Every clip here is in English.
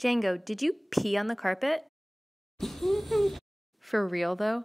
Django, did you pee on the carpet? For real, though?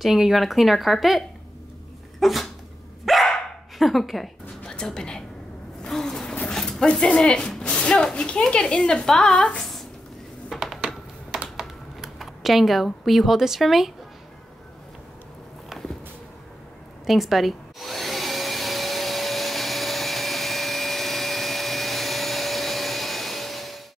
Django, you want to clean our carpet? okay. Let's open it. What's in it? No, you can't get in the box. Django, will you hold this for me? Thanks, buddy.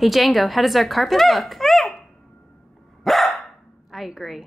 Hey Django, how does our carpet look? I agree.